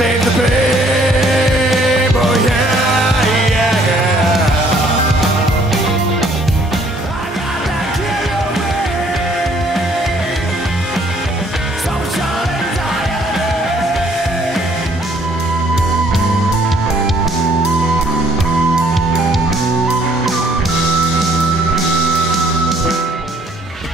save the pain.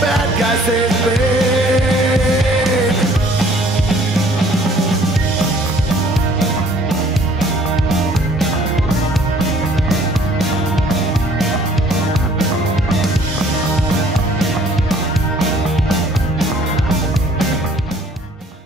bad guys, they've been.